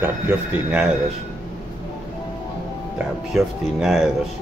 τα πιο φτηνά έδωσε. Τα πιο φτηνά έδωσε.